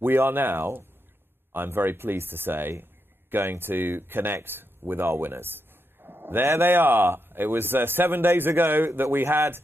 we are now, I'm very pleased to say, going to connect with our winners. There they are. It was uh, seven days ago that we had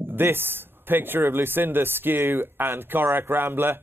this picture of Lucinda Scu and Corach Rambler,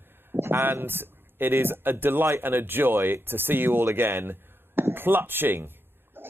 and it is a delight and a joy to see you all again clutching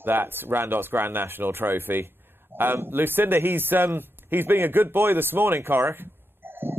that Randox Grand National Trophy. Um, Lucinda, he's um, he's being a good boy this morning, Corach.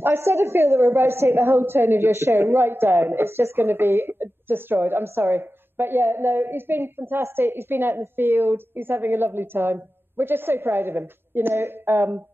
I sort of feel that we're about to take the whole tone of your show right down. It's just going to be destroyed. I'm sorry. But yeah, no, he's been fantastic. He's been out in the field. He's having a lovely time. We're just so proud of him. You know, um,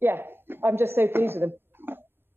yeah, I'm just so pleased with him.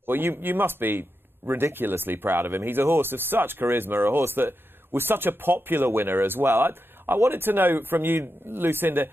Well, you, you must be ridiculously proud of him. He's a horse of such charisma, a horse that was such a popular winner as well. I, I wanted to know from you, Lucinda,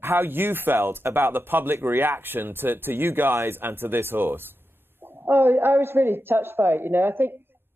how you felt about the public reaction to, to you guys and to this horse. Oh, I was really touched by it. You know, I think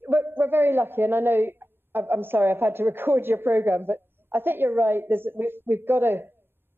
we're, we're very lucky, and I know I'm sorry, I've had to record your program, but I think you're right. There's, we've, we've got to,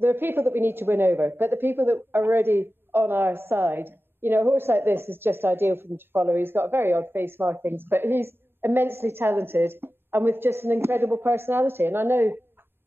there are people that we need to win over, but the people that are already on our side, you know, a horse like this is just ideal for them to follow. He's got very odd face markings, but he's immensely talented and with just an incredible personality. And I know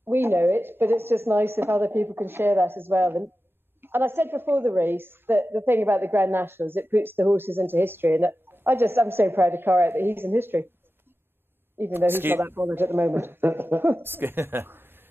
we know it, but it's just nice if other people can share that as well. And, and I said before the race that the thing about the Grand Nationals, it puts the horses into history. And I just, I'm so proud of Corach that he's in history even though he's not that bothered at the moment.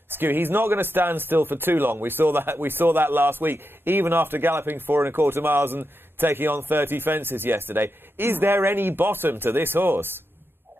Scu, he's not going to stand still for too long. We saw that. We saw that last week, even after galloping four and a quarter miles and taking on 30 fences yesterday. Is there any bottom to this horse?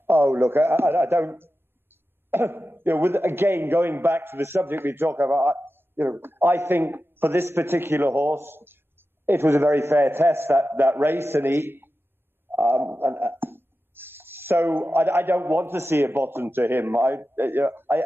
Oh, look, I, I don't. you know, with again going back to the subject we talked about, I, you know, I think for this particular horse, it was a very fair test that that race, and he, um, and, so I, I, don't want to see a bottom to him. I, I,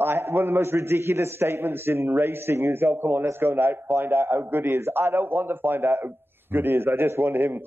I, one of the most ridiculous statements in racing is, "Oh, come on, let's go and out, find out how good he is." I don't want to find out how good he is. I just want him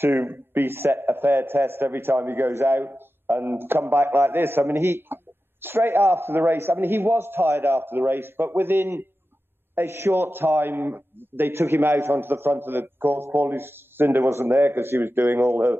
to be set a fair test every time he goes out and come back like this. I mean, he straight after the race. I mean, he was tired after the race, but within a short time, they took him out onto the front of the course. Paul Lucinda wasn't there because she was doing all her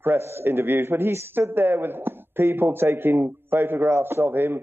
press interviews, but he stood there with people taking photographs of him.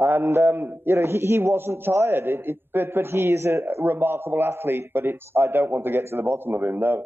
And um, you know he, he wasn't tired, it, it, but but he is a remarkable athlete. But it's I don't want to get to the bottom of him. No.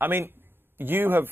I mean, you have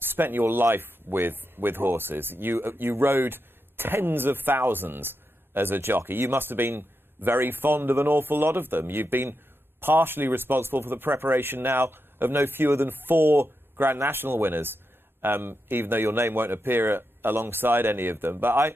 spent your life with with horses. You you rode tens of thousands as a jockey. You must have been very fond of an awful lot of them. You've been partially responsible for the preparation now of no fewer than four Grand National winners, um, even though your name won't appear alongside any of them. But I,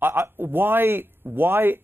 I, I, why, why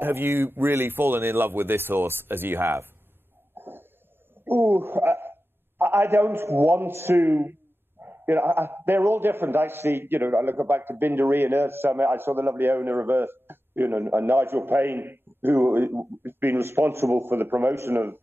have you really fallen in love with this horse as you have? Ooh, I, I don't want to. You know, I, they're all different. Actually, you know, I look back to Bindaree and Earth Summit. I saw the lovely owner of Earth, you know, and Nigel Payne, who has been responsible for the promotion of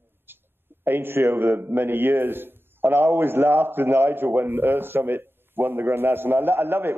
Aintree over many years. And I always laughed with Nigel when Earth Summit won the Grand National. I, lo- I love it.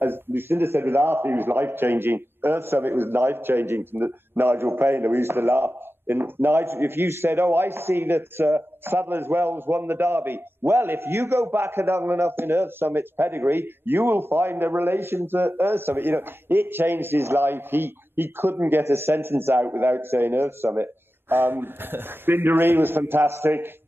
As Lucinda said with Arthur, he was life changing. Earth Summit was life changing to Nigel Payne. We used to laugh. And Nigel, if you said, "Oh, I see that uh, Sadler's Wells won the Derby," well, if you go back long enough in Earth Summit's pedigree, you will find a relation to Earth Summit. You know, it changed his life. He he couldn't get a sentence out without saying Earth Summit. Um, Bindaree was fantastic,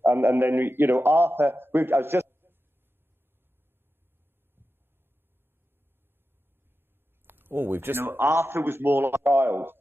and, and then you know Arthur. I was just. Oh, we've just. You know, Arthur was more like a child,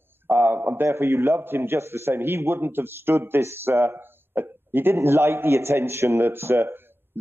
and therefore you loved him just the same. He wouldn't have stood this. Uh, uh, he didn't like the attention that uh,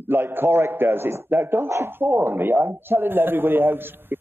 like Corach does. It's, now, don't you pour on me. I'm telling everybody how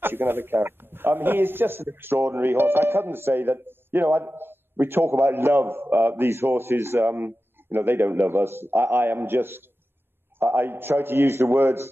you can have a carrot. Um, he is just an extraordinary horse. I couldn't say that. You know, I, we talk about love. Uh, these horses, um, you know, they don't love us. I, I am just. I, I, try to use the words.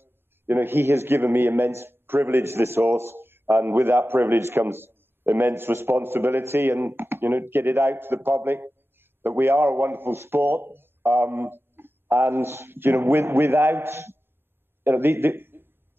You know, he has given me immense privilege. This horse, and with that privilege comes immense responsibility, and you know, get it out to the public that we are a wonderful sport. Um, and you know, with, without you know, the, the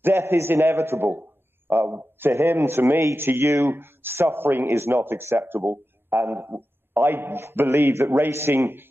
death is inevitable. Uh, to him, to me, to you, suffering is not acceptable. And I believe that racing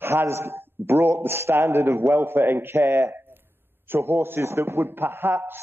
has brought the standard of welfare and care to horses that would perhaps,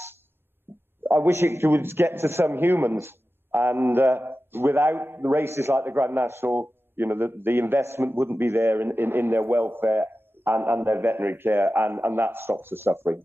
I wish it would get to some humans. And uh, without the races like the Grand National, you know, the, the investment wouldn't be there in, in, in their welfare and, and their veterinary care, and, and that stops the suffering.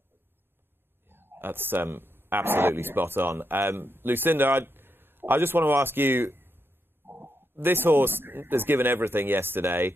That's um, absolutely spot on. Um, Lucinda, I, I just want to ask you this horse has given everything yesterday.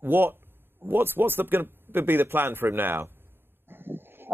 What, what's, what's going to be the plan for him now?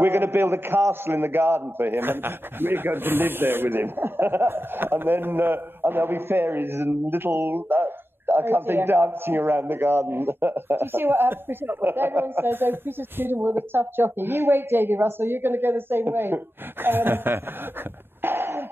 We're going to build a castle in the garden for him, and we're going to live there with him. and then, uh, and there'll be fairies and little. Uh, I can't think dancing around the garden. Do you see what I've put up with? Everyone says, oh, Peter Scudamore was a tough jockey. You wait, Davy Russell, you're going to go the same way. Um,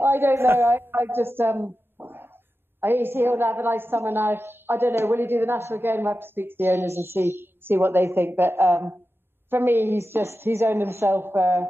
I don't know. I, I just, um, I he's he'll have a nice summer now. I don't know. Will he do the national again? We'll have to speak to the owners and see see what they think. But um, for me, he's just he's earned himself uh,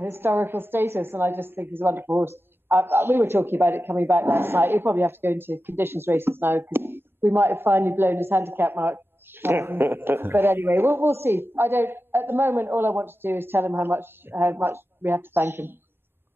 historical status, and I just think he's a wonderful horse. Uh, uh, we were talking about it coming back last night. He'll probably have to go into conditions races now because we might have finally blown his handicap mark. Um, but anyway, we'll, we'll see. I don't. At the moment, all I want to do is tell him how much how much we have to thank him.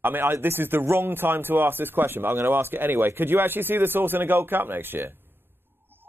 I mean, I, this is the wrong time to ask this question, but I'm going to ask it anyway. Could you actually see this horse in a Gold Cup next year?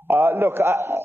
Uh, look, I,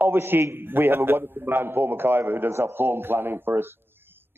obviously we have a wonderful man, Paul McIver, who does our form planning for us.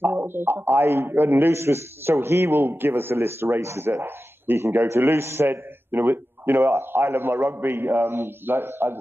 I and Luce was so he will give us a list of races that he can go to. Luce said, you know, you know, I love my rugby. Um,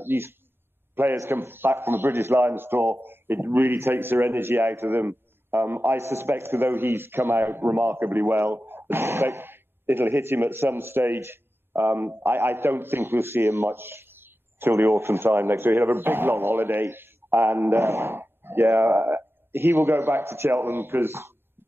these players come back from a British Lions tour, it really takes their energy out of them. Um, I suspect, though he's come out remarkably well, I suspect it'll hit him at some stage. Um, I, I, don't think we'll see him much till the autumn time next year. He'll have a big long holiday, and uh, yeah, he will go back to Cheltenham because,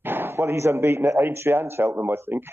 well, he's unbeaten at Aintree and Cheltenham, I think.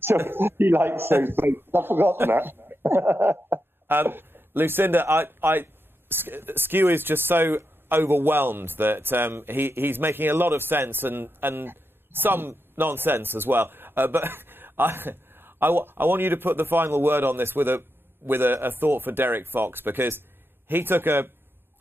so he likes those places. I've forgotten that. um, Lucinda, I, I, Scu is just so overwhelmed that um, he, he's making a lot of sense and, and some nonsense as well. Uh, but I, I, I want you to put the final word on this with a with a, a, thought for Derek Fox because he took a.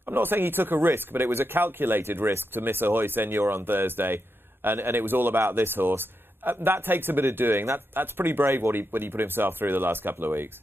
I'm not saying he took a risk, but it was a calculated risk to miss Ahoy Senor on Thursday, and, and it was all about this horse. Uh, that takes a bit of doing. That, that's pretty brave what he, what he put himself through the last couple of weeks.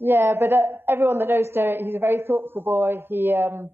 Yeah, but uh, everyone that knows Derek, he's a very thoughtful boy. He, um,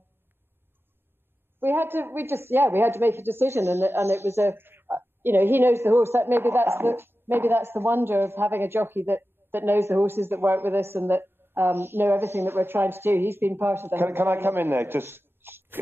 we had to, we just, yeah, we had to make a decision, and and it was a, uh, you know, he knows the horse. That maybe that's the maybe that's the wonder of having a jockey that that knows the horses that work with us and that um, know everything that we're trying to do. He's been part of the. Can, can I come in there? Just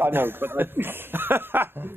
I know, but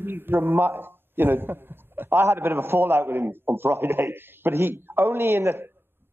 he's remi- you know, I had a bit of a fallout with him on Friday, but he only in the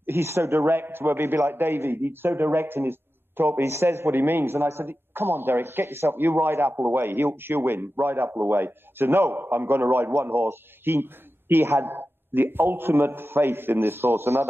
he's so direct. Where he'd be like Davy, he's so direct in his talk. He says what he means, and I said, "Come on, Derek, get yourself. You ride Apple away. He'll she'll win. Ride Apple away." He said, "No, I'm going to ride one horse." He he had the ultimate faith in this horse, and that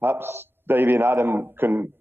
perhaps Davy and Adam can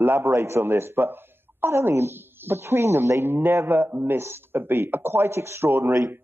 elaborate on this, but I don't think between them they never missed a beat. A quite extraordinary,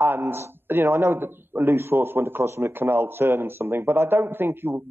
and you know I know that a loose horse went across from a canal turn and something, but I don't think you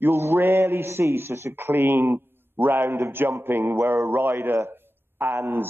you'll rarely see such a clean round of jumping where a rider and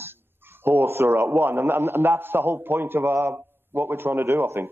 horse are at one, and, and, and that's the whole point of our what we're trying to do, I think.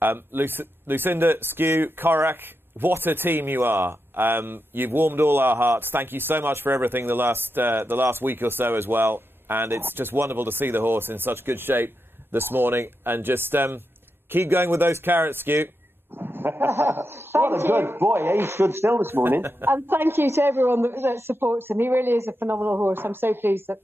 Um, Lucinda, Scu, Corach, what a team you are. Um, you've warmed all our hearts. Thank you so much for everything the last, uh, the last week or so as well. And it's just wonderful to see the horse in such good shape this morning. And just um, keep going with those carrots, Scu. what a you. good boy. Eh? He stood still this morning. and thank you to everyone that, that supports him. He really is a phenomenal horse. I'm so pleased that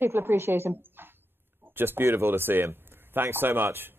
people appreciate him. Just beautiful to see him. Thanks so much.